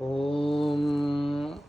ॐ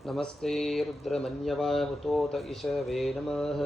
नमस्ते रुद्रमन्यवाहुतोत इषवे नमः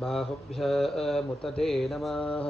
बाहुभ्यमुतते नमः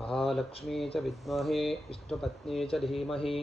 महालक्ष्मी च विद्महे विष्णुपत्नी च धीमहि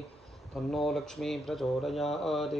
तन्नो लक्ष्मी प्रचोदयात्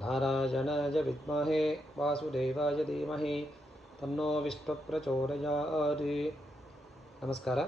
नारायणाय विद्महे वासुदेवाय धीमहि ತನ್ನೋ ವಿಷ್ಣು ಪ್ರಚೋದಯಾತ್ ನಮಸ್ಕಾರ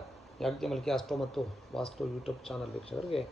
ಯಾಜ್ಞಮಲ್ಕಿ ಅಷ್ಟೋ ಮತ್ತು ವಾಸ್ತು ಯೂಟ್ಯೂಬ್ ಚಾನಲ್ ವೀಕ್ಷಕರಿಗೆ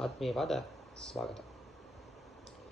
ಆತ್ಮೀಯವಾದ ಸ್ವಾಗತ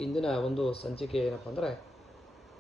ಇಂದಿನ ಒಂದು ಸಂಚಿಕೆ ಏನಪ್ಪ ಅಂದರೆ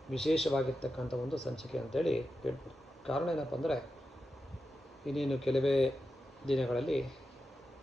ವಿಶೇಷವಾಗಿರ್ತಕ್ಕಂಥ ಒಂದು ಸಂಚಿಕೆ ಅಂತೇಳಿ ಹೇಳ್ಬೋದು. ಕಾರಣ ಏನಪ್ಪ ಅಂದರೆ ಇನ್ನೇನು ಕೆಲವೇ ದಿನಗಳಲ್ಲಿ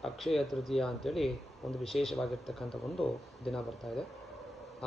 ಅಕ್ಷಯ ತೃತೀಯ ಅಂತೇಳಿ ಒಂದು ವಿಶೇಷವಾಗಿರ್ತಕ್ಕಂಥ ಒಂದು ದಿನ ಬರ್ತಾ ಇದೆ.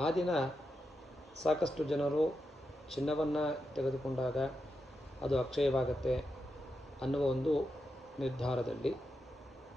ಆ ದಿನ ಸಾಕಷ್ಟು ಜನರು ಚಿನ್ನವನ್ನು ತೆಗೆದುಕೊಂಡಾಗ ಅದು ಅಕ್ಷಯವಾಗತ್ತೆ ಅನ್ನುವ ಒಂದು ನಿರ್ಧಾರದಲ್ಲಿ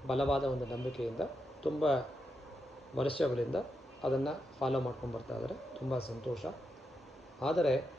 ಬಲವಾದ ಒಂದು ನಂಬಿಕೆಯಿಂದ, ತುಂಬ ವರ್ಷಗಳಿಂದ ಅದನ್ನು ಫಾಲೋ ಮಾಡ್ಕೊಂಡು ಬರ್ತಾ ಇದ್ದಾರೆ ತುಂಬ ಸಂತೋಷ. ಆದರೆ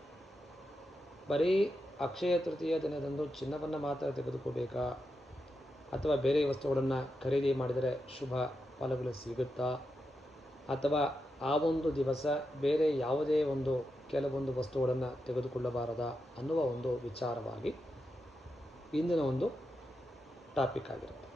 ಬರೀ ಅಕ್ಷಯ ತೃತೀಯ ದಿನದಂದು ಚಿನ್ನವನ್ನು ಮಾತ್ರ ತೆಗೆದುಕೋಬೇಕಾ? ಅಥವಾ ಬೇರೆ ವಸ್ತುಗಳನ್ನು ಖರೀದಿ ಮಾಡಿದರೆ ಶುಭ ಫಲಗಳು ಸಿಗುತ್ತಾ? ಅಥವಾ ಆ ಒಂದು ದಿವಸ ಬೇರೆ ಯಾವುದೇ ಒಂದು ಕೆಲವೊಂದು ವಸ್ತುಗಳನ್ನು ತೆಗೆದುಕೊಳ್ಳಬಾರದ ಅನ್ನುವ ಒಂದು ವಿಚಾರವಾಗಿ ಇಂದಿನ ಒಂದು ಟಾಪಿಕ್ ಆಗಿರುತ್ತೆ.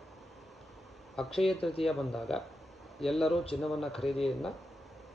ಅಕ್ಷಯ ತೃತೀಯ ಬಂದಾಗ ಎಲ್ಲರೂ ಚಿನ್ನವನ್ನು ಖರೀದಿಯನ್ನು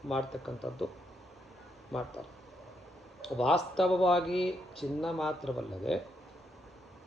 ಮಾಡ್ತಕ್ಕಂಥದ್ದು ಮಾಡ್ತಾರೆ. ವಾಸ್ತವವಾಗಿ ಚಿನ್ನ ಮಾತ್ರವಲ್ಲದೆ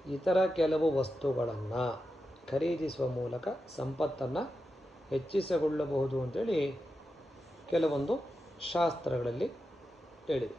ಇತರ ಕೆಲವು ವಸ್ತುಗಳನ್ನು ಖರೀದಿಸುವ ಮೂಲಕ ಸಂಪತ್ತನ್ನು ಹೆಚ್ಚಿಸಿಕೊಳ್ಳಬಹುದು ಅಂತೇಳಿ ಕೆಲವೊಂದು ಶಾಸ್ತ್ರಗಳಲ್ಲಿ ಹೇಳಿದೆ.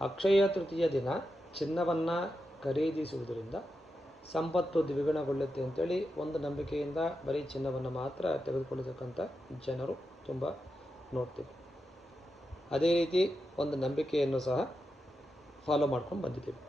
ಅಕ್ಷಯ ತೃತೀಯ ದಿನ ಚಿನ್ನವನ್ನು ಖರೀದಿಸುವುದರಿಂದ ಸಂಪತ್ತು ದ್ವಿಗುಣಗೊಳ್ಳುತ್ತೆ ಅಂತೇಳಿ ಒಂದು ನಂಬಿಕೆಯಿಂದ ಬರೀ ಚಿನ್ನವನ್ನು ಮಾತ್ರ ತೆಗೆದುಕೊಳ್ಳತಕ್ಕಂಥ ಜನರು ತುಂಬ ನೋಡ್ತೀವಿ. ಅದೇ ರೀತಿ ಒಂದು ನಂಬಿಕೆಯನ್ನು ಸಹ ಫಾಲೋ ಮಾಡ್ಕೊಂಡು ಬಂದಿದ್ದೀವಿ.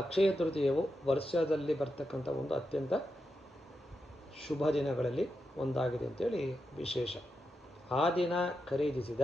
ಅಕ್ಷಯ ತೃತೀಯವು ವರ್ಷದಲ್ಲಿ ಬರ್ತಕ್ಕಂಥ ಒಂದು ಅತ್ಯಂತ ಶುಭ ದಿನಗಳಲ್ಲಿ ಒಂದಾಗಿದೆ ಅಂತೇಳಿ ವಿಶೇಷ. ಆ ದಿನ ಖರೀದಿಸಿದ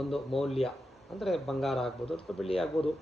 ಒಂದು ಮೌಲ್ಯ, ಅಂದರೆ ಬಂಗಾರ ಆಗ್ಬೋದು ಅಥವಾ ಬೆಳ್ಳಿ ಆಗ್ಬೋದು,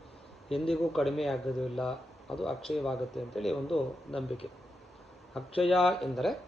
ಎಂದಿಗೂ ಕಡಿಮೆ ಆಗೋದಿಲ್ಲ ಅದು ಅಕ್ಷಯವಾಗುತ್ತೆ ಅಂತೇಳಿ ಒಂದು ನಂಬಿಕೆ. ಅಕ್ಷಯ ಎಂದರೆ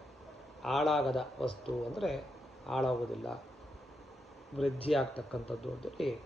ಹಾಳಾಗದ ವಸ್ತು ಅಂದರೆ ಹಾಳಾಗೋದಿಲ್ಲ. ವೃದ್ಧಿ ಆಗ್ತಕ್ಕಂಥದ್ದು ಅಂತೇಳಿ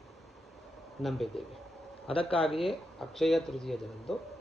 ನಂಬಿದ್ದೇವೆ. ಅದಕ್ಕಾಗಿಯೇ ಅಕ್ಷಯ ತೃತೀಯ ದಿನದಂದು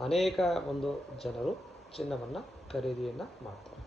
ಅನೇಕ ಒಂದು ಜನರು ಚಿನ್ನವನ್ನು ಖರೀದಿಯನ್ನು ಮಾಡ್ತಾರೆ.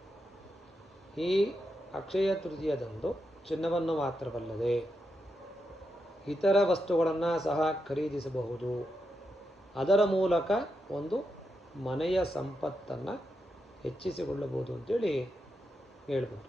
ಈ ಅಕ್ಷಯ ತೃತೀಯದಂದು ಚಿನ್ನವನ್ನು ಮಾತ್ರವಲ್ಲದೆ ಇತರ ವಸ್ತುಗಳನ್ನು ಸಹ ಖರೀದಿಸಬಹುದು. ಅದರ ಮೂಲಕ ಒಂದು ಮನೆಯ ಸಂಪತ್ತನ್ನು ಹೆಚ್ಚಿಸಿಕೊಳ್ಳಬಹುದು ಅಂತೇಳಿ ಹೇಳ್ಬೋದು.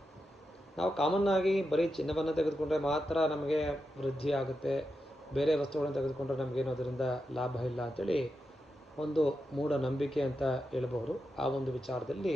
ನಾವು ಕಾಮನ್ನಾಗಿ ಬರೀ ಚಿನ್ನವನ್ನು ತೆಗೆದುಕೊಂಡ್ರೆ ಮಾತ್ರ ನಮಗೆ ವೃದ್ಧಿ ಆಗುತ್ತೆ, ಬೇರೆ ವಸ್ತುಗಳನ್ನು ತೆಗೆದುಕೊಂಡ್ರೆ ನಮಗೇನು ಅದರಿಂದ ಲಾಭ ಇಲ್ಲ ಅಂತೇಳಿ ಒಂದು ಮೂಢನಂಬಿಕೆ ಅಂತ ಹೇಳಬಹುದು. ಆ ಒಂದು ವಿಚಾರದಲ್ಲಿ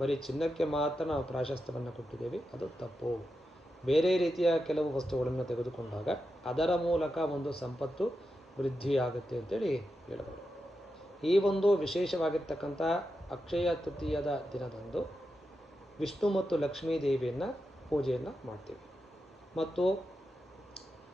ಬರೀ ಚಿನ್ನಕ್ಕೆ ಮಾತ್ರ ನಾವು ಪ್ರಾಶಸ್ತ್ಯವನ್ನು ಕೊಟ್ಟಿದ್ದೇವೆ, ಅದು ತಪ್ಪು. ಬೇರೆ ರೀತಿಯ ಕೆಲವು ವಸ್ತುಗಳನ್ನು ತೆಗೆದುಕೊಂಡಾಗ ಅದರ ಮೂಲಕ ಒಂದು ಸಂಪತ್ತು ವೃದ್ಧಿಯಾಗುತ್ತೆ ಅಂತೇಳಿ ಹೇಳಬಹುದು. ಈ ಒಂದು ವಿಶೇಷವಾಗಿರ್ತಕ್ಕಂಥ ಅಕ್ಷಯ ತೃತೀಯದ ದಿನದಂದು ವಿಷ್ಣು ಮತ್ತು ಲಕ್ಷ್ಮೀ ದೇವಿಯನ್ನು ಪೂಜೆಯನ್ನು ಮಾಡ್ತೀವಿ. ಮತ್ತು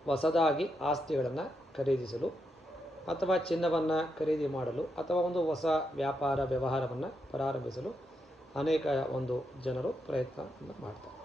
ಹೊಸದಾಗಿ ಆಸ್ತಿಗಳನ್ನು ಖರೀದಿಸಲು ಅಥವಾ ಚಿನ್ನವನ್ನು ಖರೀದಿ ಮಾಡಲು ಅಥವಾ ಒಂದು ಹೊಸ ವ್ಯಾಪಾರ ವ್ಯವಹಾರವನ್ನು ಪ್ರಾರಂಭಿಸಲು ಅನೇಕ ಒಂದು ಜನರು ಪ್ರಯತ್ನವನ್ನು ಮಾಡ್ತಾರೆ.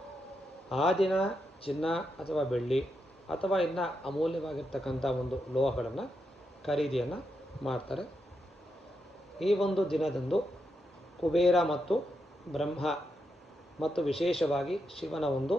ಆ ದಿನ ಚಿನ್ನ ಅಥವಾ ಬೆಳ್ಳಿ ಅಥವಾ ಇನ್ನು ಅಮೂಲ್ಯವಾಗಿರ್ತಕ್ಕಂಥ ಒಂದು ಲೋಹಗಳನ್ನು ಖರೀದಿಯನ್ನು ಮಾಡ್ತಾರೆ. ಈ ಒಂದು ದಿನದಂದು ಕುಬೇರ ಮತ್ತು ಬ್ರಹ್ಮ ಮತ್ತು ವಿಶೇಷವಾಗಿ ಶಿವನ ಒಂದು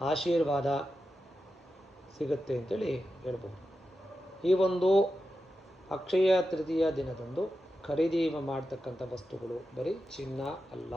ಆಶೀರ್ವಾದ ಸಿಗುತ್ತೆ ಅಂತೇಳಿ ಹೇಳ್ಬೋದು. ಈ ಒಂದು ಅಕ್ಷಯ ತೃತೀಯ ದಿನದಂದು ಖರೀದಿ ಮಾಡ್ತಕ್ಕಂಥ ವಸ್ತುಗಳು ಬರೀ ಚಿನ್ನ ಅಲ್ಲ.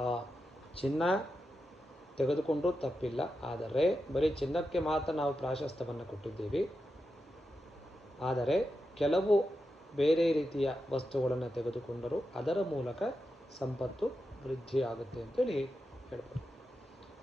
ಚಿನ್ನ ತೆಗೆದುಕೊಂಡು ತಪ್ಪಿಲ್ಲ. ಆದರೆ ಬರೀ ಚಿನ್ನಕ್ಕೆ ಮಾತ್ರ ನಾವು ಪ್ರಾಶಸ್ತ್ಯವನ್ನು ಕೊಟ್ಟಿದ್ದೀವಿ. ಆದರೆ ಕೆಲವು ಬೇರೆ ರೀತಿಯ ವಸ್ತುಗಳನ್ನು ತೆಗೆದುಕೊಂಡರೂ ಅದರ ಮೂಲಕ ಸಂಪತ್ತು ವೃದ್ಧಿಯಾಗುತ್ತೆ ಅಂತೇಳಿ ಹೇಳ್ಬೋದು.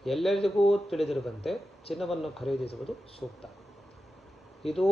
ಎಲ್ಲರಿಗೂ ತಿಳಿದಿರುವಂತೆ ಚಿನ್ನವನ್ನು ಖರೀದಿಸುವುದು ಸೂಕ್ತ. ಇದು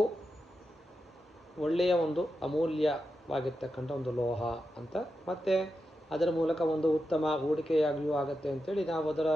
ಒಳ್ಳೆಯ ಒಂದು ಅಮೂಲ್ಯವಾಗಿರ್ತಕ್ಕಂಥ ಒಂದು ಲೋಹ ಅಂತ. ಮತ್ತು ಅದರ ಮೂಲಕ ಒಂದು ಉತ್ತಮ ಹೂಡಿಕೆಯಾಗಿಯೂ ಆಗುತ್ತೆ ಅಂತೇಳಿ ನಾವು ಅದರ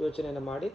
ಯೋಚನೆಯನ್ನು ಮಾಡಿ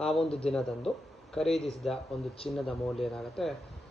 ಆ ಒಂದು ದಿನದಂದು ಖರೀದಿಸಿದ ಒಂದು ಚಿನ್ನದ ಮೌಲ್ಯ ಏನಾಗುತ್ತೆ?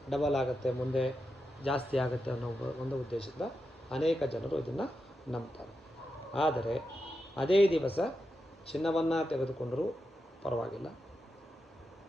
ಡಬಲ್ ಆಗುತ್ತೆ, ಮುಂದೆ ಜಾಸ್ತಿ ಆಗುತ್ತೆ ಅನ್ನೋ ಒಂದು ಉದ್ದೇಶದಿಂದ ಅನೇಕ ಜನರು ಇದನ್ನು ನಂಬ್ತಾರೆ. ಆದರೆ ಅದೇ ದಿವಸ ಚಿನ್ನವನ್ನು ತೆಗೆದುಕೊಂಡರೂ ಪರವಾಗಿಲ್ಲ.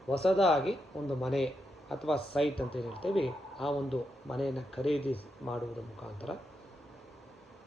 ಹೊಸದಾಗಿ ಒಂದು ಮನೆ ಅಥವಾ ಸೈಟ್ ಅಂತ ಏನು ಹೇಳ್ತೀವಿ, ಆ ಒಂದು ಮನೆಯನ್ನು ಖರೀದಿ ಮಾಡುವುದರ ಮುಖಾಂತರ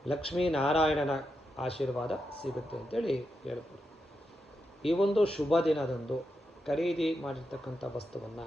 ಲಕ್ಷ್ಮೀನಾರಾಯಣನ ಆಶೀರ್ವಾದ ಸಿಗುತ್ತೆ ಅಂತೇಳಿ ಹೇಳ್ಬೋದು. ಈ ಒಂದು ಶುಭ ದಿನದಂದು ಖರೀದಿ ಮಾಡಿರ್ತಕ್ಕಂಥ ವಸ್ತುವನ್ನು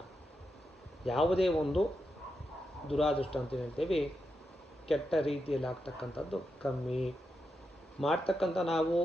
ಯಾವುದೇ ಒಂದು ದುರಾದೃಷ್ಟ ಅಂತ ಹೇಳ್ತೀವಿ, ಕೆಟ್ಟ ರೀತಿಯಲ್ಲಿ ಆಗ್ತಕ್ಕಂಥದ್ದು ಕಮ್ಮಿ. ಮಾಡ್ತಕ್ಕಂಥ ನಾವು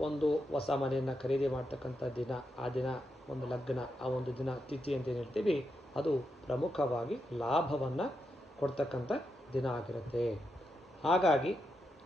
ಒಂದು ಹೊಸ ಮನೆಯನ್ನು ಖರೀದಿ ಮಾಡ್ತಕ್ಕಂಥ ದಿನ, ಆ ದಿನ ಒಂದು ಲಗ್ನ, ಆ ಒಂದು ದಿನ ತಿಥಿ ಅಂತ ಹೇಳ್ತೀವಿ, ಅದು ಪ್ರಮುಖವಾಗಿ ಲಾಭವನ್ನು ಕೊಡ್ತಕ್ಕಂಥ ದಿನ ಆಗಿರುತ್ತೆ. ಹಾಗಾಗಿ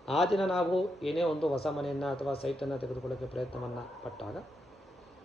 ಆ ದಿನ ನಾವು ಏನೇ ಒಂದು ಹೊಸ ಮನೆಯನ್ನು ಅಥವಾ ಸೈಟನ್ನು ತೆಗೆದುಕೊಳ್ಳೋಕ್ಕೆ ಪ್ರಯತ್ನವನ್ನು ಪಟ್ಟಾಗ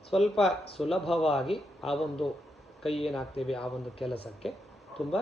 ಸ್ವಲ್ಪ ಸುಲಭವಾಗಿ ಆ ಒಂದು ಕೈ ಏನಾಗ್ತೀವಿ, ಆ ಒಂದು ಕೆಲಸಕ್ಕೆ ತುಂಬ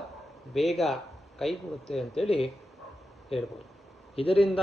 ಬೇಗ ಕೈಗೂಡುತ್ತೆ ಅಂತೇಳಿ ಹೇಳ್ಬೋದು. ಇದರಿಂದ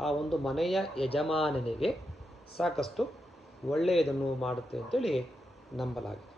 ಆ ಒಂದು ಮನೆಯ ಯಜಮಾನನಿಗೆ ಸಾಕಷ್ಟು ಒಳ್ಳೆಯದನ್ನು ಮಾಡುತ್ತೆ ಅಂತೇಳಿ ನಂಬಲಾಗಿದೆ.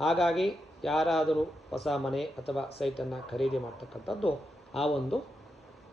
ಹಾಗಾಗಿ ಯಾರಾದರೂ ಹೊಸ ಮನೆ ಅಥವಾ ಸೈಟನ್ನು ಖರೀದಿ ಮಾಡ್ತಕ್ಕಂಥದ್ದು ಆ ಒಂದು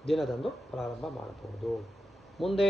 ದಿನದಂದು ಪ್ರಾರಂಭ ಮಾಡಬಹುದು. ಮುಂದೆ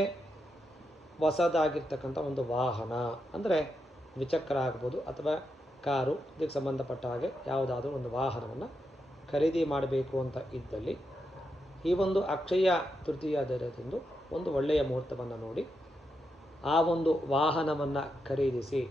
ಹೊಸದಾಗಿರ್ತಕ್ಕಂಥ ಒಂದು ವಾಹನ, ಅಂದರೆ ದ್ವಿಚಕ್ರ ಆಗ್ಬೋದು, ಅಥವಾ ಕಾರು, ಇದಕ್ಕೆ ಸಂಬಂಧಪಟ್ಟ ಹಾಗೆ ಯಾವುದಾದ್ರೂ ಒಂದು ವಾಹನವನ್ನು ಖರೀದಿ ಮಾಡಬೇಕು ಅಂತ ಇದ್ದಲ್ಲಿ ಈ ಒಂದು ಅಕ್ಷಯ ತೃತೀಯ ದಿನದಂದು ಒಂದು ಒಳ್ಳೆಯ ಮುಹೂರ್ತವನ್ನು ನೋಡಿ ಆ ಒಂದು ವಾಹನವನ್ನು ಖರೀದಿಸಿ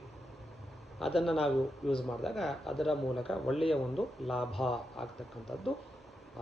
ಅದನ್ನು ನಾವು ಯೂಸ್ ಮಾಡಿದಾಗ ಅದರ ಮೂಲಕ ಒಳ್ಳೆಯ ಒಂದು ಲಾಭ ಆಗ್ತಕ್ಕಂಥದ್ದು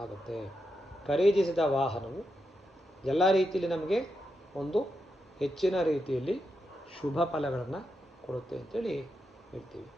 ಆಗುತ್ತೆ. ಖರೀದಿಸಿದ ವಾಹನವು ಎಲ್ಲ ರೀತಿಯಲ್ಲಿ ನಮಗೆ ಒಂದು ಹೆಚ್ಚಿನ ರೀತಿಯಲ್ಲಿ ಶುಭ ಫಲಗಳನ್ನು ಕೊಡುತ್ತೆ ಅಂತೇಳಿ ಹೇಳ್ತೀವಿ.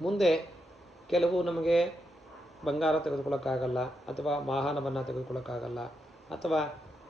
ಮುಂದೆ ಕೆಲವು ನಮಗೆ ಬಂಗಾರ ತೆಗೆದುಕೊಳ್ಳೋಕ್ಕಾಗಲ್ಲ ಅಥವಾ ವಾಹನವನ್ನು ತೆಗೆದುಕೊಳ್ಳೋಕ್ಕಾಗಲ್ಲ ಅಥವಾ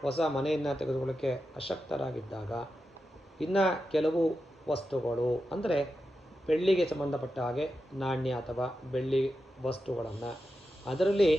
ಹೊಸ ಮನೆಯನ್ನು ತೆಗೆದುಕೊಳ್ಳೋಕ್ಕೆ ಅಶಕ್ತರಾಗಿದ್ದಾಗ ಇನ್ನು ಕೆಲವು ವಸ್ತುಗಳು ಅಂದರೆ ಬೆಳ್ಳಿಗೆ ಸಂಬಂಧಪಟ್ಟ ಹಾಗೆ ನಾಣ್ಯ ಅಥವಾ ಬೆಳ್ಳಿ ವಸ್ತುಗಳನ್ನು ಅದರಲ್ಲಿ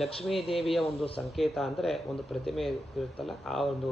ಲಕ್ಷ್ಮೀ ದೇವಿಯ ಒಂದು ಸಂಕೇತ ಅಂದರೆ ಒಂದು ಪ್ರತಿಮೆ ಇರುತ್ತಲ್ಲ, ಆ ಒಂದು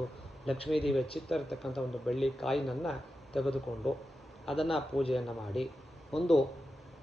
ಲಕ್ಷ್ಮೀ ದೇವಿಯ ಚಿತ್ತ ಇರತಕ್ಕಂಥ ಒಂದು ಬೆಳ್ಳಿ ಕಾಯಿನನ್ನು ತೆಗೆದುಕೊಂಡು ಅದನ್ನು ಪೂಜೆಯನ್ನು ಮಾಡಿ. ಒಂದು,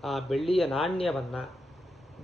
ಆ ಬೆಳ್ಳಿಯ ನಾಣ್ಯವನ್ನು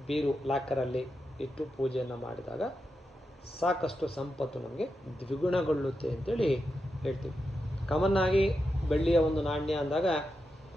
ಬೀರು ಲಾಕರಲ್ಲಿ ಇಟ್ಟು ಪೂಜೆಯನ್ನು ಮಾಡಿದಾಗ ಸಾಕಷ್ಟು ಸಂಪತ್ತು ನಮಗೆ ದ್ವಿಗುಣಗೊಳ್ಳುತ್ತೆ ಅಂತೇಳಿ ಹೇಳ್ತೀವಿ. ಕಾಮನ್ ಆಗಿ ಬೆಳ್ಳಿಯ ಒಂದು ನಾಣ್ಯ ಅಂದಾಗ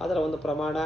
ಅದರ ಒಂದು ಪ್ರಮಾಣ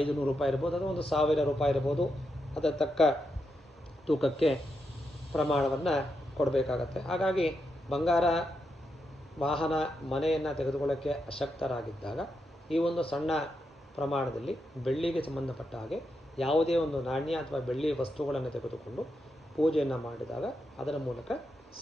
ಐದು ನೂರು ರೂಪಾಯಿ ಇರ್ಬೋದು, ಅಥವಾ ಒಂದು ಸಾವಿರ ರೂಪಾಯಿ ಇರ್ಬೋದು, ಅದರ ತಕ್ಕ ತೂಕಕ್ಕೆ ಪ್ರಮಾಣವನ್ನು ಕೊಡಬೇಕಾಗತ್ತೆ. ಹಾಗಾಗಿ ಬಂಗಾರ, ವಾಹನ, ಮನೆಯನ್ನು ತೆಗೆದುಕೊಳ್ಳೋಕ್ಕೆ ಅಶಕ್ತರಾಗಿದ್ದಾಗ ಈ ಒಂದು ಸಣ್ಣ ಪ್ರಮಾಣದಲ್ಲಿ ಬೆಳ್ಳಿಗೆ ಸಂಬಂಧಪಟ್ಟ ಹಾಗೆ ಯಾವುದೇ ಒಂದು ನಾಣ್ಯ ಅಥವಾ ಬೆಳ್ಳಿ ವಸ್ತುಗಳನ್ನು ತೆಗೆದುಕೊಂಡು ಪೂಜೆಯನ್ನು ಮಾಡಿದಾಗ ಅದರ ಮೂಲಕ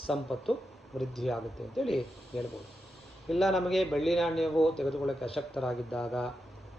ಸಂಪತ್ತು ವೃದ್ಧಿಯಾಗುತ್ತೆ ಅಂತೇಳಿ ಹೇಳ್ಬೋದು. ಇಲ್ಲ ನಮಗೆ ಬೆಳ್ಳಿ ನಾಣ್ಯವು ತೆಗೆದುಕೊಳ್ಳೋಕ್ಕೆ ಅಶಕ್ತರಾಗಿದ್ದಾಗ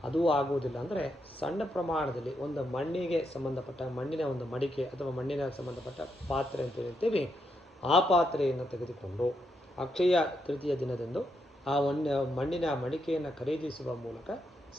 ಅದೂ ಆಗುವುದಿಲ್ಲ. ಅಂದರೆ ಸಣ್ಣ ಪ್ರಮಾಣದಲ್ಲಿ ಒಂದು ಮಣ್ಣಿಗೆ ಸಂಬಂಧಪಟ್ಟ, ಮಣ್ಣಿನ ಒಂದು ಮಡಿಕೆ ಅಥವಾ ಮಣ್ಣಿನ ಸಂಬಂಧಪಟ್ಟ ಪಾತ್ರೆ ಅಂತ ಹೇಳ್ತೀವಿ, ಆ ಪಾತ್ರೆಯನ್ನು ತೆಗೆದುಕೊಂಡು ಅಕ್ಷಯ ತೃತೀಯ ದಿನದಂದು ಆ ಒಂದು ಮಣ್ಣಿನ ಮಡಿಕೆಯನ್ನು ಖರೀದಿಸುವ ಮೂಲಕ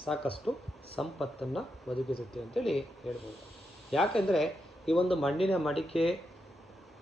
ಸಾಕಷ್ಟು ಸಂಪತ್ತನ್ನು ಒದಗಿಸುತ್ತೆ ಅಂತೇಳಿ ಹೇಳ್ಬೋದು. ಯಾಕೆಂದರೆ ಈ ಒಂದು ಮಣ್ಣಿನ ಮಡಿಕೆ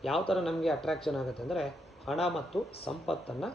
ಯಾವ ಥರ ನಮಗೆ ಅಟ್ರಾಕ್ಷನ್ ಆಗುತ್ತೆ ಅಂದರೆ ಹಣ ಮತ್ತು ಸಂಪತ್ತನ್ನು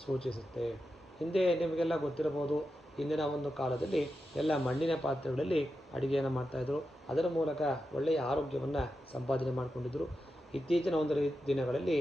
ಸೂಚಿಸುತ್ತೆ. ಹಿಂದೆ ನಿಮಗೆಲ್ಲ ಗೊತ್ತಿರಬಹುದು ಹಿಂದಿನ ಒಂದು ಕಾಲದಲ್ಲಿ ಎಲ್ಲ ಮಣ್ಣಿನ ಪಾತ್ರೆಗಳಲ್ಲಿ ಅಡುಗೆಯನ್ನು ಮಾಡ್ತಾಯಿದ್ರು ಅದರ ಮೂಲಕ ಒಳ್ಳೆಯ ಆರೋಗ್ಯವನ್ನು ಸಂಪಾದನೆ ಮಾಡಿಕೊಂಡಿದ್ದರು ಇತ್ತೀಚಿನ ಒಂದು ದಿನಗಳಲ್ಲಿ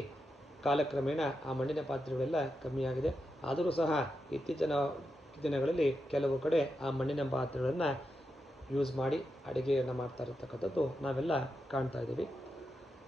ಕಾಲಕ್ರಮೇಣ ಆ ಮಣ್ಣಿನ ಪಾತ್ರೆಗಳೆಲ್ಲ ಕಮ್ಮಿಯಾಗಿದೆ. ಆದರೂ ಸಹ ಇತ್ತೀಚಿನ ದಿನಗಳಲ್ಲಿ ಕೆಲವು ಕಡೆ ಆ ಮಣ್ಣಿನ ಪಾತ್ರೆಗಳನ್ನು ಯೂಸ್ ಮಾಡಿ ಅಡುಗೆಯನ್ನು ಮಾಡ್ತಾ ಇರತಕ್ಕಂಥದ್ದು ನಾವೆಲ್ಲ ಕಾಣ್ತಾ ಇದ್ದೀವಿ.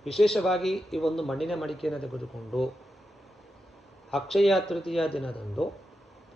ವಿಶೇಷವಾಗಿ ಈ ಒಂದು ಮಣ್ಣಿನ ಮಡಿಕೆಯನ್ನು ತೆಗೆದುಕೊಂಡು ಅಕ್ಷಯ ತೃತೀಯ ದಿನದಂದು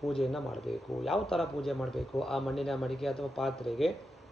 ಪೂಜೆಯನ್ನು ಮಾಡಬೇಕು. ಯಾವ ಥರ ಪೂಜೆ ಮಾಡಬೇಕು? ಆ ಮಣ್ಣಿನ ಮಡಿಕೆ ಅಥವಾ ಪಾತ್ರೆಗೆ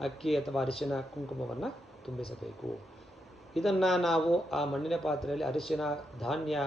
ಅಕ್ಕಿ ಅಥವಾ ಅರಿಶಿನ ಕುಂಕುಮವನ್ನು ತುಂಬಿಸಬೇಕು. ಇದನ್ನು ನಾವು ಆ ಮಣ್ಣಿನ ಪಾತ್ರೆಯಲ್ಲಿ ಅರಿಶಿನ, ಧಾನ್ಯ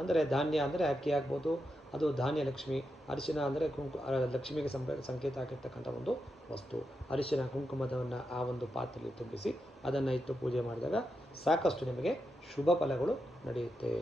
ಅಂದರೆ ಧಾನ್ಯ ಅಂದರೆ ಅಕ್ಕಿ ಆಗ್ಬೋದು. ಅದು ಧಾನ್ಯ ಲಕ್ಷ್ಮಿ, ಅರಿಶಿನ ಅಂದರೆ ಕುಂಕು ಲಕ್ಷ್ಮಿಗೆ ಸಂಪ ಸಂಕೇತ ಆಗಿರ್ತಕ್ಕಂಥ ಒಂದು ವಸ್ತು. ಅರಿಶಿನ ಕುಂಕುಮದವನ್ನು ಆ ಒಂದು ಪಾತ್ರೆಯಲ್ಲಿ ತುಂಬಿಸಿ ಅದನ್ನು ಇಟ್ಟು ಪೂಜೆ ಮಾಡಿದಾಗ ಸಾಕಷ್ಟು ನಿಮಗೆ ಶುಭ ಫಲಗಳು ನಡೆಯುತ್ತೆ.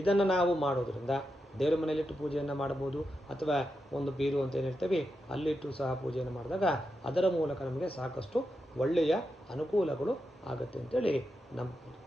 ಇದನ್ನು ನಾವು ಮಾಡೋದ್ರಿಂದ ದೇವರ ಮನೆಯಲ್ಲಿಟ್ಟು ಪೂಜೆಯನ್ನು ಮಾಡಬಹುದು ಅಥವಾ ಒಂದು ಬೀರು ಅಂತ ಏನಿರ್ತೀವಿ ಅಲ್ಲಿಟ್ಟು ಸಹ ಪೂಜೆಯನ್ನು ಮಾಡಿದಾಗ ಅದರ ಮೂಲಕ ನಮಗೆ ಸಾಕಷ್ಟು ಒಳ್ಳೆಯ ಅನುಕೂಲಗಳು ಆಗುತ್ತೆ ಅಂತೇಳಿ ನಂಬ್ಬೋದು.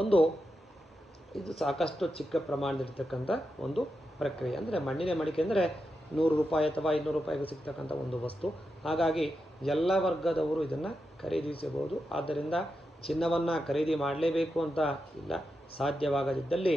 ಒಂದು, ಇದು ಸಾಕಷ್ಟು ಚಿಕ್ಕ ಪ್ರಮಾಣದಲ್ಲಿರ್ತಕ್ಕಂಥ ಒಂದು ಪ್ರಕ್ರಿಯೆ. ಅಂದರೆ ಮಣ್ಣಿನ ಮಡಿಕೆ ಅಂದರೆ ನೂರು ರೂಪಾಯಿ ಅಥವಾ ಇನ್ನೂರು ರೂಪಾಯಿಗೆ ಸಿಗ್ತಕ್ಕಂಥ ಒಂದು ವಸ್ತು. ಹಾಗಾಗಿ ಎಲ್ಲ ವರ್ಗದವರು ಇದನ್ನು ಖರೀದಿಸಬಹುದು. ಆದ್ದರಿಂದ ಚಿನ್ನವನ್ನು ಖರೀದಿ ಮಾಡಲೇಬೇಕು ಅಂತ ಇಲ್ಲ, ಸಾಧ್ಯವಾಗದಿದ್ದಲ್ಲಿ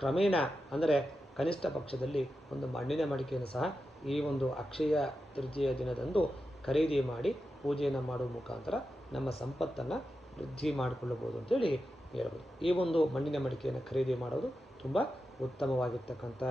ಕ್ರಮೇಣ ಅಂದರೆ ಕನಿಷ್ಠ ಪಕ್ಷದಲ್ಲಿ ಒಂದು ಮಣ್ಣಿನ ಮಡಿಕೆಯನ್ನು ಸಹ ಈ ಒಂದು ಅಕ್ಷಯ ತೃತೀಯ ದಿನದಂದು ಖರೀದಿ ಮಾಡಿ ಪೂಜೆಯನ್ನು ಮಾಡುವ ಮುಖಾಂತರ ನಮ್ಮ ಸಂಪತ್ತನ್ನು ವೃದ್ಧಿ ಮಾಡಿಕೊಳ್ಳಬಹುದು ಅಂತೇಳಿ ಹೇಳ್ಬೋದು. ಈ ಒಂದು ಮಣ್ಣಿನ ಮಡಿಕೆಯನ್ನು ಖರೀದಿ ಮಾಡೋದು ತುಂಬ ಉತ್ತಮವಾಗಿರ್ತಕ್ಕಂಥ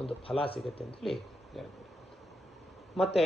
ಒಂದು ಫಲ ಸಿಗುತ್ತೆ ಅಂತೇಳಿ ಹೇಳ್ಬೋದು. ಮತ್ತು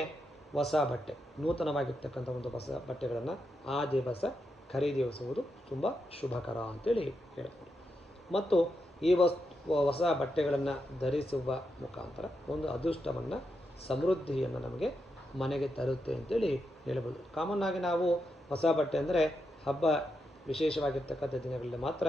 ಹೊಸ ಬಟ್ಟೆ, ನೂತನವಾಗಿರ್ತಕ್ಕಂಥ ಒಂದು ಹೊಸ ಬಟ್ಟೆಗಳನ್ನು ಆ ದಿವಸ ಖರೀದಿಸುವುದು ತುಂಬ ಶುಭಕರ ಅಂತೇಳಿ ಹೇಳ್ಬೋದು. ಮತ್ತು ಈ ವಸ್ತು ಹೊಸ ಬಟ್ಟೆಗಳನ್ನು ಧರಿಸುವ ಮುಖಾಂತರ ಒಂದು ಅದೃಷ್ಟವನ್ನು, ಸಮೃದ್ಧಿಯನ್ನು ನಮಗೆ ಮನೆಗೆ ತರುತ್ತೆ ಅಂತೇಳಿ ಹೇಳ್ಬೋದು. ಕಾಮನ್ ಆಗಿ ನಾವು ಹೊಸ ಬಟ್ಟೆ ಅಂದರೆ ಹಬ್ಬ ವಿಶೇಷವಾಗಿರ್ತಕ್ಕಂಥ ದಿನಗಳಲ್ಲಿ ಮಾತ್ರ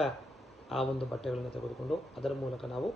ಆ ಒಂದು ಬಟ್ಟೆಗಳನ್ನು ತೆಗೆದುಕೊಂಡು ಅದರ ಮೂಲಕ ನಾವು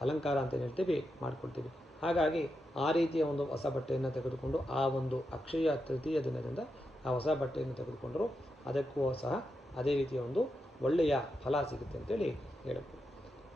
ಅಲಂಕಾರ ಅಂತ ಹೇಳ್ತೀವಿ ಮಾಡ್ಕೊಳ್ತೀವಿ. ಹಾಗಾಗಿ ಆ ರೀತಿಯ ಒಂದು ಹೊಸ ಬಟ್ಟೆಯನ್ನು ತೆಗೆದುಕೊಂಡು ಆ ಒಂದು ಅಕ್ಷಯ ತೃತೀಯ ದಿನದಿಂದ ಆ ಹೊಸ ಬಟ್ಟೆಯನ್ನು ತೆಗೆದುಕೊಂಡರೂ ಅದಕ್ಕೂ ಸಹ ಅದೇ ರೀತಿಯ ಒಂದು ಒಳ್ಳೆಯ ಫಲ ಸಿಗುತ್ತೆ ಅಂತೇಳಿ ಹೇಳ್ಬೋದು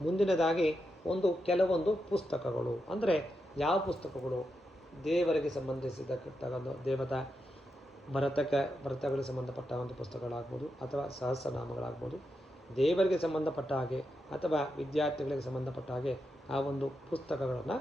ಮುಂದಿನದಾಗಿ ಒಂದು ಕೆಲವೊಂದು ಪುಸ್ತಕಗಳು. ಅಂದರೆ ಯಾವ ಪುಸ್ತಕಗಳು? ದೇವರಿಗೆ ಸಂಬಂಧಿಸಿದ ದೇವತಾ ಭರತಕ್ಕೆ ಭರತಗಳಿಗೆ ಸಂಬಂಧಪಟ್ಟ ಒಂದು ಪುಸ್ತಕಗಳಾಗ್ಬೋದು, ಅಥವಾ ಸಹಸ್ರನಾಮಗಳಾಗ್ಬೋದು. ದೇವರಿಗೆ ಸಂಬಂಧಪಟ್ಟ ಹಾಗೆ, ಅಥವಾ ವಿದ್ಯಾರ್ಥಿಗಳಿಗೆ ಸಂಬಂಧಪಟ್ಟ ಹಾಗೆ ಆ ಒಂದು ಪುಸ್ತಕಗಳನ್ನು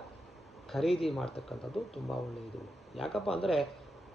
ಖರೀದಿ ಮಾಡ್ತಕ್ಕಂಥದ್ದು ತುಂಬ ಒಳ್ಳೆಯದು. ಯಾಕಪ್ಪ ಅಂದರೆ,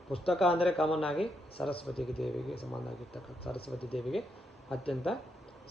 ಪುಸ್ತಕ ಅಂದರೆ ಕಾಮನ್ ಆಗಿ ಸರಸ್ವತಿ ದೇವಿಗೆ ಸಮಾನ ಆಗಿರ್ತಕ್ಕಂಥ ಸರಸ್ವತಿ ದೇವಿಗೆ ಅತ್ಯಂತ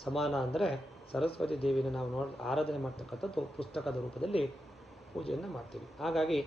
ಸಮಾನ ಅಂದರೆ ಸರಸ್ವತಿ ದೇವಿನ ನಾವು ನೋಡ, ಆರಾಧನೆ ಮಾಡ್ತಕ್ಕಂಥದ್ದು ಪುಸ್ತಕದ ರೂಪದಲ್ಲಿ ಪೂಜೆಯನ್ನು ಮಾಡ್ತೀವಿ. ಹಾಗಾಗಿ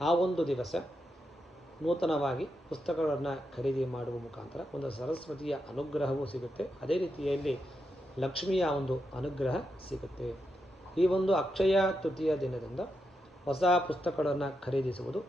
ಆ ಒಂದು ದಿವಸ ನೂತನವಾಗಿ ಪುಸ್ತಕಗಳನ್ನು ಖರೀದಿ ಮಾಡುವ ಮುಖಾಂತರ ಒಂದು ಸರಸ್ವತಿಯ ಅನುಗ್ರಹವೂ ಸಿಗುತ್ತೆ. ಅದೇ ರೀತಿಯಲ್ಲಿ ಲಕ್ಷ್ಮಿಯ ಒಂದು ಅನುಗ್ರಹ ಸಿಗುತ್ತೆ. ಈ ಒಂದು ಅಕ್ಷಯ ತೃತೀಯ ದಿನದಿಂದ ಹೊಸ ಪುಸ್ತಕಗಳನ್ನು ಖರೀದಿಸುವುದು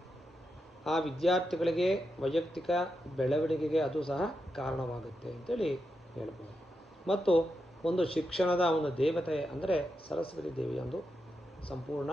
ಆ ವಿದ್ಯಾರ್ಥಿಗಳಿಗೆ ವೈಯಕ್ತಿಕ ಬೆಳವಣಿಗೆಗೆ ಅದು ಸಹ ಕಾರಣವಾಗುತ್ತೆ ಅಂತೇಳಿ ಹೇಳ್ಬೋದು. ಮತ್ತು ಒಂದು ಶಿಕ್ಷಣದ ಒಂದು ದೇವತೆ ಅಂದರೆ ಸರಸ್ವತಿ ದೇವಿಯ ಒಂದು ಸಂಪೂರ್ಣ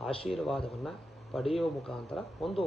ಆಶೀರ್ವಾದವನ್ನು ಪಡೆಯುವ ಮುಖಾಂತರ ಒಂದು,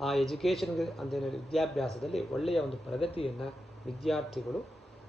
ಆ ಎಜುಕೇಷನ್ಗೆ ಅಂದರೆ ವಿದ್ಯಾಭ್ಯಾಸದಲ್ಲಿ ಒಳ್ಳೆಯ ಒಂದು ಪ್ರಗತಿಯನ್ನು ವಿದ್ಯಾರ್ಥಿಗಳು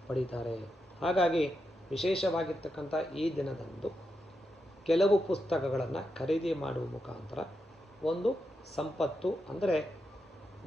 ಪಡೀತಾರೆ. ಹಾಗಾಗಿ ವಿಶೇಷವಾಗಿರ್ತಕ್ಕಂಥ ಈ ದಿನದಂದು ಕೆಲವು ಪುಸ್ತಕಗಳನ್ನು ಖರೀದಿ ಮಾಡುವ ಮುಖಾಂತರ ಒಂದು ಸಂಪತ್ತು ಅಂದರೆ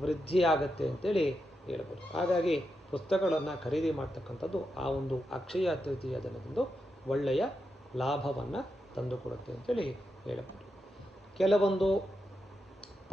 ವೃದ್ಧಿಯಾಗತ್ತೆ ಅಂತೇಳಿ ಹೇಳ್ಬೋದು. ಹಾಗಾಗಿ ಪುಸ್ತಕಗಳನ್ನು ಖರೀದಿ ಮಾಡ್ತಕ್ಕಂಥದ್ದು ಆ ಒಂದು ಅಕ್ಷಯ ತೃತೀಯ ದಿನದಂದು ಒಳ್ಳೆಯ ಲಾಭವನ್ನು ತಂದುಕೊಡುತ್ತೆ ಅಂತೇಳಿ ಹೇಳಬಹುದು. ಕೆಲವೊಂದು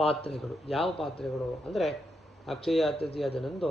ಪಾತ್ರೆಗಳು, ಯಾವ ಪಾತ್ರೆಗಳು ಅಂದರೆ ಅಕ್ಷಯ ತೃತೀಯ ದಿನದಂದು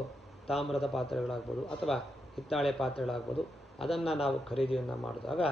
ತಾಮ್ರದ ಪಾತ್ರೆಗಳಾಗ್ಬೋದು ಅಥವಾ ಹಿತ್ತಾಳೆ ಪಾತ್ರೆಗಳಾಗ್ಬೋದು, ಅದನ್ನು ನಾವು ಖರೀದಿಯನ್ನು ಮಾಡಿದಾಗ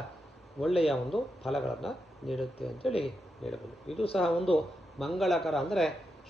ಒಳ್ಳೆಯ ಒಂದು ಫಲಗಳನ್ನು ನೀಡುತ್ತೆ ಅಂತೇಳಿ ಹೇಳಬಹುದು. ಇದು ಸಹ ಒಂದು ಮಂಗಳಕರ ಅಂದರೆ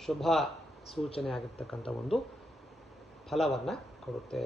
ಶುಭ ಸೂಚನೆ ಆಗಿರ್ತಕ್ಕಂಥ ಒಂದು ಫಲವನ್ನು ಕೊಡುತ್ತೆ.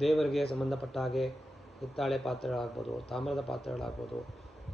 ದೇವರಿಗೆ ಸಂಬಂಧಪಟ್ಟ ಹಾಗೆ ಹಿತ್ತಾಳೆ ಪಾತ್ರೆಗಳಾಗ್ಬೋದು, ತಾಮ್ರದ ಪಾತ್ರೆಗಳಾಗ್ಬೋದು,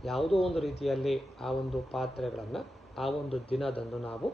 ಯಾವುದೋ ಒಂದು ರೀತಿಯಲ್ಲಿ ಆ ಒಂದು ಪಾತ್ರೆಗಳನ್ನು, ಆ ಒಂದು ದಿನದಂದು ನಾವು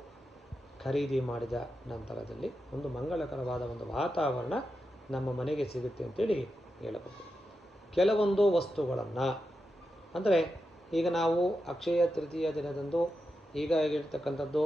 ಖರೀದಿ ಮಾಡಿದ ನಂತರದಲ್ಲಿ ಒಂದು ಮಂಗಳಕರವಾದ ಒಂದು ವಾತಾವರಣ ನಮ್ಮ ಮನೆಗೆ ಸಿಗುತ್ತೆ ಅಂತೇಳಿ ಹೇಳಬಹುದು. ಕೆಲವೊಂದು ವಸ್ತುಗಳನ್ನು, ಅಂದರೆ ಈಗ ನಾವು ಅಕ್ಷಯ ತೃತೀಯ ದಿನದಂದು ಈಗ ಆಗಿರ್ತಕ್ಕಂಥದ್ದು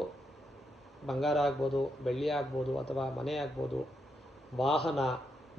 ಬಂಗಾರ ಆಗ್ಬೋದು, ಬೆಳ್ಳಿ ಆಗ್ಬೋದು ಅಥವಾ ಮನೆ ಆಗ್ಬೋದು ವಾಹನ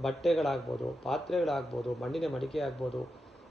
ಬಟ್ಟೆಗಳಾಗ್ಬೋದು, ಪಾತ್ರೆಗಳಾಗ್ಬೋದು, ಮಣ್ಣಿನ ಮಡಿಕೆ ಆಗ್ಬೋದು,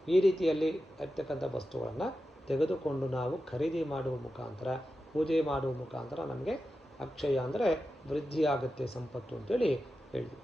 ಈ ರೀತಿಯಲ್ಲಿ ಇರ್ತಕ್ಕಂಥ ವಸ್ತುಗಳನ್ನು ತೆಗೆದುಕೊಂಡು ನಾವು ಖರೀದಿ ಮಾಡುವ ಮುಖಾಂತರ, ಪೂಜೆ ಮಾಡುವ ಮುಖಾಂತರ ನಮಗೆ ಅಕ್ಷಯ ಅಂದರೆ ವೃದ್ಧಿ ಆಗುತ್ತೆ ಸಂಪತ್ತು ಅಂತೇಳಿ ಹೇಳಿದ್ವಿ.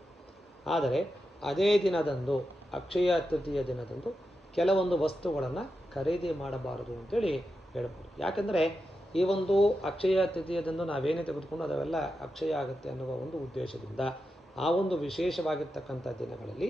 ಆದರೆ ಅದೇ ದಿನದಂದು, ಅಕ್ಷಯ ತೃತೀಯ ದಿನದಂದು ಕೆಲವೊಂದು ವಸ್ತುಗಳನ್ನು ಖರೀದಿ ಮಾಡಬಾರದು ಅಂತೇಳಿ ಹೇಳ್ಬೋದು. ಯಾಕಂದರೆ ಈ ಒಂದು ಅಕ್ಷಯ ತೃತೀಯದಂದು ನಾವೇನೇ ತೆಗೆದುಕೊಂಡು ಅದವೆಲ್ಲ ಅಕ್ಷಯ ಆಗುತ್ತೆ ಅನ್ನುವ ಒಂದು ಉದ್ದೇಶದಿಂದ ಆ ಒಂದು ವಿಶೇಷವಾಗಿರ್ತಕ್ಕಂಥ ದಿನಗಳಲ್ಲಿ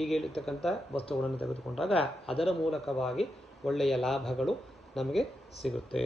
ಈಗ ಹೇಳಿರ್ತಕ್ಕಂಥ ವಸ್ತುಗಳನ್ನು ತೆಗೆದುಕೊಂಡಾಗ ಅದರ ಮೂಲಕವಾಗಿ ಒಳ್ಳೆಯ ಲಾಭಗಳು ನಮಗೆ ಸಿಗುತ್ತೆ.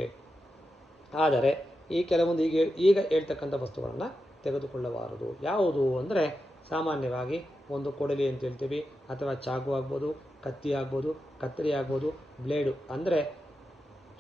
ಆದರೆ ಈ ಕೆಲವೊಂದು ಈಗ ಈಗ ಹೇಳ್ತಕ್ಕಂಥ ವಸ್ತುಗಳನ್ನು ತೆಗೆದುಕೊಳ್ಳಬಾರದು. ಯಾವುದು ಅಂದರೆ ಸಾಮಾನ್ಯವಾಗಿ ಒಂದು ಕೊಡಲಿ ಅಂತ ಹೇಳ್ತೀವಿ, ಅಥವಾ ಚಾಕು ಆಗ್ಬೋದು, ಕತ್ತಿ ಆಗ್ಬೋದು, ಕತ್ತರಿ ಆಗ್ಬೋದು, ಬ್ಲೇಡು ಅಂದರೆ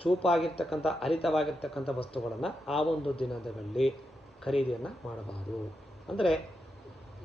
ಚೂಪಾಗಿರ್ತಕ್ಕಂಥ, ಹರಿತವಾಗಿರ್ತಕ್ಕಂಥ ವಸ್ತುಗಳನ್ನು ಆ ಒಂದು ದಿನದಲ್ಲಿ ಖರೀದಿಯನ್ನು ಮಾಡಬಾರದು. ಅಂದರೆ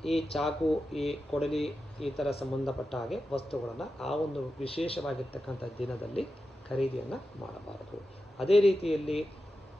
ಈ ಚಾಕು, ಈ ಕೊಡಲಿ ಈ ಥರ ಸಂಬಂಧಪಟ್ಟ ಹಾಗೆ ವಸ್ತುಗಳನ್ನು ಆ ಒಂದು ವಿಶೇಷವಾಗಿರ್ತಕ್ಕಂಥ ದಿನದಲ್ಲಿ ಖರೀದಿಯನ್ನು ಮಾಡಬಾರದು. ಅದೇ ರೀತಿಯಲ್ಲಿ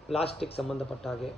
ಪ್ಲಾಸ್ಟಿಕ್ ಸಂಬಂಧಪಟ್ಟ ಹಾಗೆ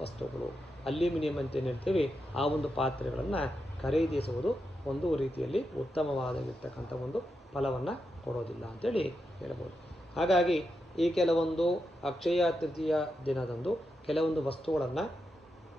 ವಸ್ತುಗಳು, ಅಲ್ಯೂಮಿನಿಯಂ ಅಂತ ಏನು ಹೇಳ್ತೀವಿ, ಆ ಒಂದು ಪಾತ್ರೆಗಳನ್ನು ಖರೀದಿಸುವುದು ಒಂದು ರೀತಿಯಲ್ಲಿ ಉತ್ತಮವಾಗಿರ್ತಕ್ಕಂಥ ಒಂದು ಫಲವನ್ನು ಕೊಡೋದಿಲ್ಲ ಅಂತೇಳಿ ಹೇಳ್ಬೋದು. ಹಾಗಾಗಿ ಈ ಕೆಲವೊಂದು ಅಕ್ಷಯ ತೃತೀಯ ದಿನದಂದು ಕೆಲವೊಂದು ವಸ್ತುಗಳನ್ನು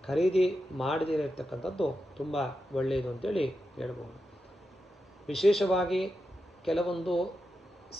ಖರೀದಿ ಮಾಡದಿರತಕ್ಕಂಥದ್ದು ತುಂಬ ಒಳ್ಳೆಯದು ಅಂತೇಳಿ ಹೇಳ್ಬೋದು. ವಿಶೇಷವಾಗಿ ಕೆಲವೊಂದು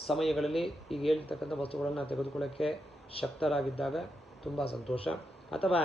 ಸಮಯಗಳಲ್ಲಿ ಈಗ ಹೇಳಿರ್ತಕ್ಕಂಥ ವಸ್ತುಗಳನ್ನು ತೆಗೆದುಕೊಳ್ಳೋಕ್ಕೆ ಶಕ್ತರಾಗಿದ್ದಾಗ ತುಂಬ ಸಂತೋಷ. ಅಥವಾ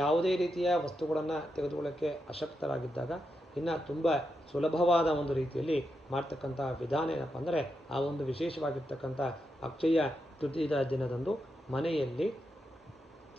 ಯಾವುದೇ ರೀತಿಯ ವಸ್ತುಗಳನ್ನು ತೆಗೆದುಕೊಳ್ಳೋಕ್ಕೆ ಅಶಕ್ತರಾಗಿದ್ದಾಗ ಇನ್ನು ತುಂಬ ಸುಲಭವಾದ ಒಂದು ರೀತಿಯಲ್ಲಿ ಮಾಡ್ತಕ್ಕಂಥ ವಿಧಾನ ಏನಪ್ಪ ಅಂದರೆ ಆ ಒಂದು ವಿಶೇಷವಾಗಿರ್ತಕ್ಕಂಥ ಅಕ್ಷಯ ತೃತೀಯದ ದಿನದಂದು ಮನೆಯಲ್ಲಿ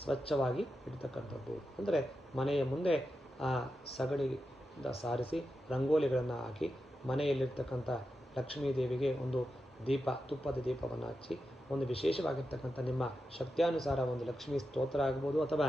ಸ್ವಚ್ಛವಾಗಿ ಇಡ್ತಕ್ಕಂಥದ್ದು. ಅಂದರೆ ಮನೆಯ ಮುಂದೆ ಆ ಸಗಣಿಯಿಂದ ಸಾರಿಸಿ ರಂಗೋಲಿಗಳನ್ನು ಹಾಕಿ ಮನೆಯಲ್ಲಿರ್ತಕ್ಕಂಥ ಲಕ್ಷ್ಮೀ ದೇವಿಗೆ ಒಂದು ದೀಪ, ತುಪ್ಪದ ದೀಪವನ್ನು ಹಚ್ಚಿ ಒಂದು ವಿಶೇಷವಾಗಿರ್ತಕ್ಕಂಥ ನಿಮ್ಮ ಶಕ್ತಿಯಾನುಸಾರ ಒಂದು ಲಕ್ಷ್ಮೀ ಸ್ತೋತ್ರ ಆಗ್ಬೋದು ಅಥವಾ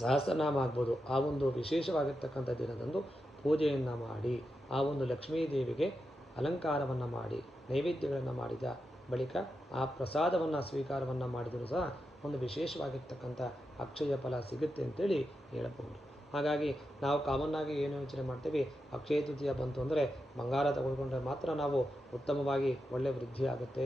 ಸಹಸ್ರನಾಮ ಆಗ್ಬೋದು, ಆ ಒಂದು ವಿಶೇಷವಾಗಿರ್ತಕ್ಕಂಥ ದಿನದಂದು ಪೂಜೆಯನ್ನು ಮಾಡಿ, ಆ ಒಂದು ಲಕ್ಷ್ಮೀ ದೇವಿಗೆ ಅಲಂಕಾರವನ್ನು ಮಾಡಿ, ನೈವೇದ್ಯಗಳನ್ನು ಮಾಡಿದ ಬಳಿಕ ಆ ಪ್ರಸಾದವನ್ನು, ಸ್ವೀಕಾರವನ್ನು ಮಾಡಿದರೂ ಸಹ ಒಂದು ವಿಶೇಷವಾಗಿರ್ತಕ್ಕಂಥ ಅಕ್ಷಯ ಫಲ ಸಿಗುತ್ತೆ ಅಂತೇಳಿ ಹೇಳಬಹುದು. ಹಾಗಾಗಿ ನಾವು ಕಾಮನ್ನಾಗಿ ಏನು ಯೋಚನೆ ಮಾಡ್ತೀವಿ, ಅಕ್ಷಯ ತೃತೀಯ ಬಂತು ಅಂದರೆ ಬಂಗಾರ ತೆಗೆದುಕೊಂಡ್ರೆ ಮಾತ್ರ ನಾವು ಉತ್ತಮವಾಗಿ ಒಳ್ಳೆಯ ವೃದ್ಧಿ ಆಗುತ್ತೆ.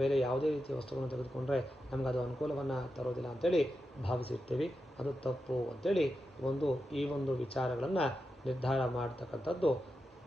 ಬೇರೆ ಯಾವುದೇ ರೀತಿಯ ವಸ್ತುಗಳನ್ನು ತೆಗೆದುಕೊಂಡ್ರೆ ನಮ್ಗೆ ಅದು ಅನುಕೂಲವನ್ನು ತರೋದಿಲ್ಲ ಅಂತೇಳಿ ಭಾವಿಸಿರ್ತೀವಿ. ಅದು ತಪ್ಪು ಅಂತೇಳಿ ಒಂದು, ಈ ಒಂದು ವಿಚಾರಗಳನ್ನು ನಿರ್ಧಾರ ಮಾಡ್ತಕ್ಕಂಥದ್ದು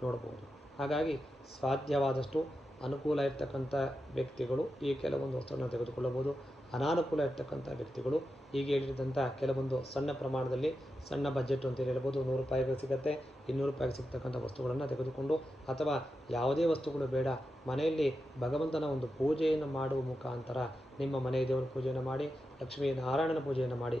ನೋಡಬಹುದು ಹಾಗಾಗಿ ಸಾಧ್ಯವಾದಷ್ಟು ಅನುಕೂಲ ಇರ್ತಕ್ಕಂಥ ವ್ಯಕ್ತಿಗಳು ಈ ಕೆಲವೊಂದು ವಸ್ತುಗಳನ್ನು ತೆಗೆದುಕೊಳ್ಳಬಹುದು. ಅನಾನುಕೂಲ ಇರ್ತಕ್ಕಂಥ ವ್ಯಕ್ತಿಗಳು ಈಗ ಹೇಳಿದಂಥ ಕೆಲವೊಂದು ಸಣ್ಣ ಪ್ರಮಾಣದಲ್ಲಿ ಸಣ್ಣ ಬಜೆಟ್ ಅಂತ ಹೇಳ್ಬೋದು, ನೂರು ರೂಪಾಯಿಗೆ ಸಿಗುತ್ತೆ, ಇನ್ನೂರು ರೂಪಾಯಿಗೆ ಸಿಗ್ತಕ್ಕಂಥ ವಸ್ತುಗಳನ್ನು ತೆಗೆದುಕೊಂಡು ಅಥವಾ ಯಾವುದೇ ವಸ್ತುಗಳು ಬೇಡ, ಮನೆಯಲ್ಲಿ ಭಗವಂತನ ಒಂದು ಪೂಜೆಯನ್ನು ಮಾಡುವ ಮುಖಾಂತರ ನಿಮ್ಮ ಮನೆಯ ದೇವರ ಪೂಜೆಯನ್ನು ಮಾಡಿ, ಲಕ್ಷ್ಮೀ ನಾರಾಯಣನ ಪೂಜೆಯನ್ನು ಮಾಡಿ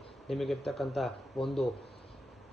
ನಿಮಗಿರ್ತಕ್ಕಂಥ ಒಂದು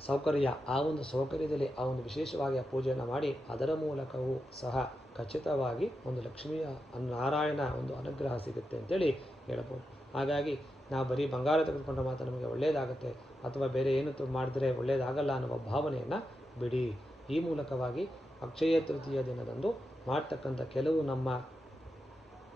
ಸೌಕರ್ಯ, ಆ ಒಂದು ಸೌಕರ್ಯದಲ್ಲಿ ಆ ಒಂದು ವಿಶೇಷವಾಗಿ ಆ ಪೂಜೆಯನ್ನು ಮಾಡಿ, ಅದರ ಮೂಲಕವೂ ಸಹ ಖಚಿತವಾಗಿ ಒಂದು ಲಕ್ಷ್ಮಿಯ ನಾರಾಯಣ ಒಂದು ಅನುಗ್ರಹ ಸಿಗುತ್ತೆ ಅಂತೇಳಿ ಹೇಳ್ಬೋದು. ಹಾಗಾಗಿ ನಾವು ಬರೀ ಬಂಗಾರ ತೆಗೆದುಕೊಂಡ್ರೆ ಮಾತ್ರ ನಮಗೆ ಒಳ್ಳೆಯದಾಗುತ್ತೆ ಅಥವಾ ಬೇರೆ ಏನು ತು- ಮಾಡಿದ್ರೆ ಒಳ್ಳೆಯದಾಗಲ್ಲ ಅನ್ನುವ ಭಾವನೆಯನ್ನು ಬಿಡಿ. ಈ ಮೂಲಕವಾಗಿ ಅಕ್ಷಯ ತೃತೀಯ ದಿನದಂದು ಮಾಡ್ತಕ್ಕಂಥ ಕೆಲವು ನಮ್ಮ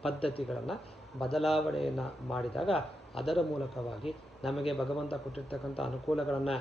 ಪದ್ಧತಿಗಳನ್ನು ಬದಲಾವಣೆಯನ್ನು ಮಾಡಿದಾಗ ಅದರ ಮೂಲಕವಾಗಿ ನಮಗೆ ಭಗವಂತ ಕೊಟ್ಟಿರ್ತಕ್ಕಂಥ ಅನುಕೂಲಗಳನ್ನು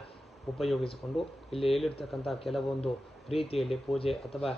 ಉಪಯೋಗಿಸಿಕೊಂಡು ಇಲ್ಲಿ ಹೇಳಿರ್ತಕ್ಕಂಥ ಕೆಲವೊಂದು ರೀತಿಯಲ್ಲಿ ಪೂಜೆ ಅಥವಾ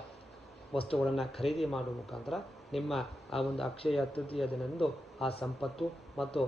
ವಸ್ತುಗಳನ್ನು ಖರೀದಿ ಮಾಡುವ ಮುಖಾಂತರ ನಿಮ್ಮ ಆ ಒಂದು ಅಕ್ಷಯ ತೃತೀಯ ದಿನದಂದು ಆ ಸಂಪತ್ತು ಮತ್ತು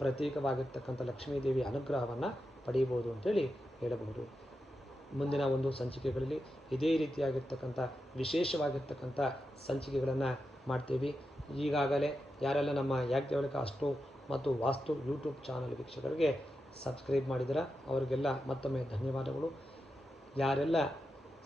ಪ್ರತೀಕವಾಗಿರ್ತಕ್ಕಂಥ ಲಕ್ಷ್ಮೀದೇವಿ ಅನುಗ್ರಹವನ್ನು ಪಡೆಯಬಹುದು ಅಂತೇಳಿ ಹೇಳಬಹುದು. ಮುಂದಿನ ಒಂದು ಸಂಚಿಕೆಗಳಲ್ಲಿ ಇದೇ ರೀತಿಯಾಗಿರ್ತಕ್ಕಂಥ ವಿಶೇಷವಾಗಿರ್ತಕ್ಕಂಥ ಸಂಚಿಕೆಗಳನ್ನು ಮಾಡ್ತೀವಿ. ಈಗಾಗಲೇ ಯಾರೆಲ್ಲ ನಮ್ಮ ಯಾಜ್ಞವಳಿಕ ಅಷ್ಟು ಮತ್ತು ವಾಸ್ತು ಯೂಟ್ಯೂಬ್ ಚಾನಲ್ ವೀಕ್ಷಕರಿಗೆ ಸಬ್ಸ್ಕ್ರೈಬ್ ಮಾಡಿದಿರ ಅವರಿಗೆಲ್ಲ ಮತ್ತೊಮ್ಮೆ ಧನ್ಯವಾದಗಳು. ಯಾರೆಲ್ಲ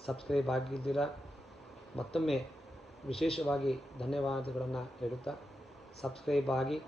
ಸಬ್ಸ್ಕ್ರೈಬ್ ಆಗಿದ್ದೀರಾ, ಮತ್ತೊಮ್ಮೆ ವಿಶೇಷವಾಗಿ ಧನ್ಯವಾದಗಳನ್ನು ಹೇಳುತ್ತಾ ಸಬ್ಸ್ಕ್ರೈಬ್ ಆಗಿ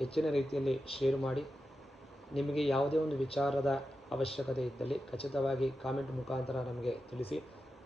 ಹೆಚ್ಚಿನ ರೀತಿಯಲ್ಲಿ ಶೇರ್ ಮಾಡಿ. ನಿಮಗೆ ಯಾವುದೇ ಒಂದು ವಿಚಾರದ ಅವಶ್ಯಕತೆ ಇದ್ದಲ್ಲಿ ಖಚಿತವಾಗಿ ಕಾಮೆಂಟ್ ಮುಖಾಂತರ ನಮಗೆ ತಿಳಿಸಿ.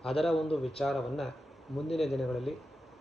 ಅದರ ಒಂದು ವಿಚಾರವನ್ನು ಮುಂದಿನ ದಿನಗಳಲ್ಲಿ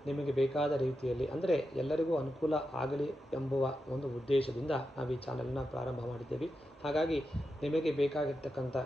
ನಿಮಗೆ ಬೇಕಾದ ರೀತಿಯಲ್ಲಿ, ಅಂದರೆ ಎಲ್ಲರಿಗೂ ಅನುಕೂಲ ಆಗಲಿ ಎಂಬುವ ಒಂದು ಉದ್ದೇಶದಿಂದ ನಾವು ಈ ಚಾನಲನ್ನು ಪ್ರಾರಂಭ ಮಾಡಿದ್ದೇವೆ. ಹಾಗಾಗಿ ನಿಮಗೆ ಬೇಕಾಗಿರ್ತಕ್ಕಂಥ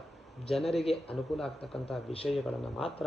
ಜನರಿಗೆ ಅನುಕೂಲ ಆಗ್ತಕ್ಕಂಥ ವಿಷಯಗಳನ್ನು ಮಾತ್ರ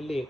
ಇಲ್ಲಿ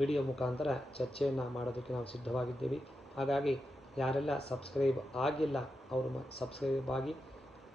ವಿಡಿಯೋ ಮುಖಾಂತರ ಚರ್ಚೆಯನ್ನು ಮಾಡೋದಕ್ಕೆ ನಾವು ಸಿದ್ಧವಾಗಿದ್ದೇವೆ. ಹಾಗಾಗಿ ಯಾರೆಲ್ಲ ಸಬ್ಸ್ಕ್ರೈಬ್ ಆಗಿಲ್ಲ, ಅವರು ಸಬ್ಸ್ಕ್ರೈಬ್ ಆಗಿ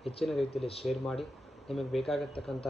ಹೆಚ್ಚಿನ ರೀತಿಯಲ್ಲಿ ಶೇರ್ ಮಾಡಿ. ನಿಮಗೆ ಬೇಕಾಗಿರ್ತಕ್ಕಂಥ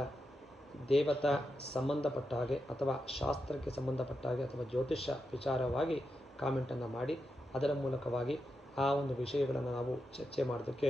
ದೇವತಾ ಸಂಬಂಧಪಟ್ಟ ಹಾಗೆ ಅಥವಾ ಶಾಸ್ತ್ರಕ್ಕೆ ಸಂಬಂಧಪಟ್ಟ ಹಾಗೆ ಅಥವಾ ಜ್ಯೋತಿಷ್ಯ ವಿಚಾರವಾಗಿ ಕಾಮೆಂಟನ್ನು ಮಾಡಿ. ಅದರ ಮೂಲಕವಾಗಿ ಆ ಒಂದು ವಿಷಯಗಳನ್ನು ನಾವು ಚರ್ಚೆ ಮಾಡೋದಕ್ಕೆ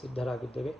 ಸಿದ್ಧರಾಗಿದ್ದೇವೆ.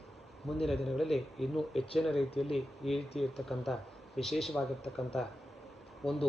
ಮುಂದಿನ ದಿನಗಳಲ್ಲಿ ಇನ್ನೂ ಹೆಚ್ಚಿನ ರೀತಿಯಲ್ಲಿ ಈ ರೀತಿ ಇರ್ತಕ್ಕಂಥ, ವಿಶೇಷವಾಗಿರ್ತಕ್ಕಂಥ ಒಂದು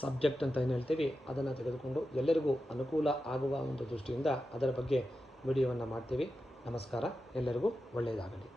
ಸಬ್ಜೆಕ್ಟ್ ಅಂತ ಏನು ಹೇಳ್ತೀವಿ, ಅದನ್ನು ತೆಗೆದುಕೊಂಡು ಎಲ್ಲರಿಗೂ ಅನುಕೂಲ ಆಗುವ ಒಂದು ದೃಷ್ಟಿಯಿಂದ ಅದರ ಬಗ್ಗೆ ವಿಡಿಯೋವನ್ನು ಮಾಡ್ತೀವಿ. ನಮಸ್ಕಾರ, ಎಲ್ಲರಿಗೂ ಒಳ್ಳೆಯದಾಗಲಿ.